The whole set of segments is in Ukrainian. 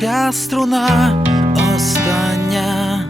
та остання,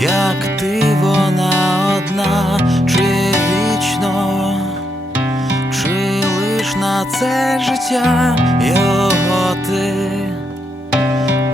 як ти вона одна, чи вічно, чи лиш на це життя його ти?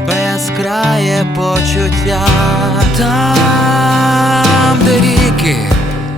Безкрає почуття. Там, де ріки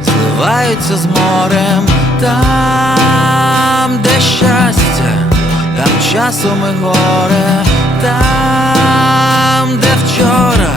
зливаються з морем, там, де щастя, там часом і горе, там, де вчора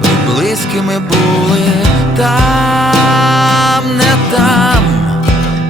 ви близькими були, там, не там,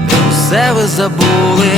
де все ви забули.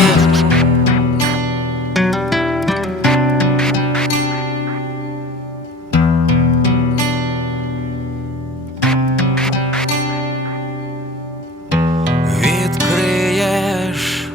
Відкриєш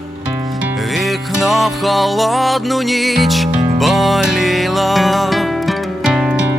вікно в холодну ніч боліло,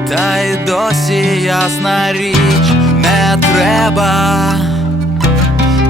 та й досі ясна річ не треба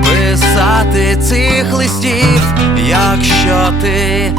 писати цих листів, якщо ти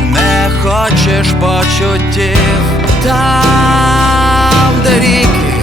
не хочеш почуттів. Там, де ріки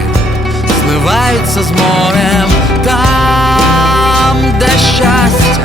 зливаються з морем, там, де щастя,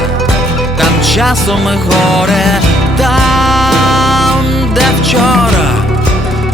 там часом і горе, там, вчора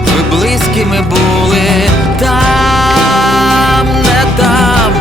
ви близькими були, там, не там,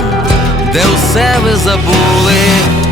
де усе ви забули.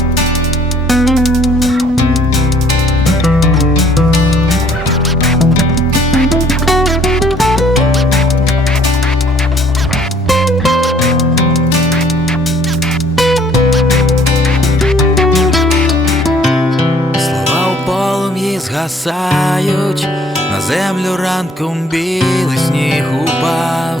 Згасають, на землю ранком білий сніг упав.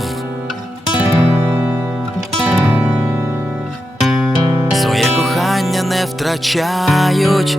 Своє кохання не втрачають,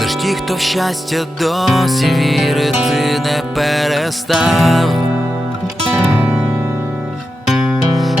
лиш ті, хто в щастя досі вірити не перестав.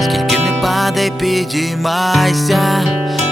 Скільки не падай, підіймайся,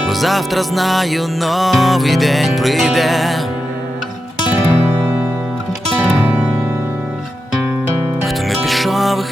бо завтра знаю, новий день прийде.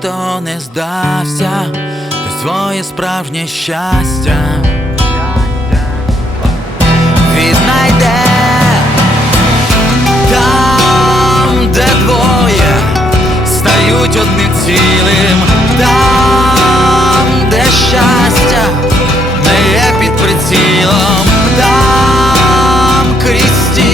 Хто не здався, Ти своє справжнє щастя. Віднайде там, де двоє стають одним цілим,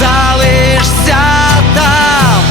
залишся там,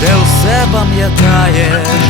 де все пам'ятаєш.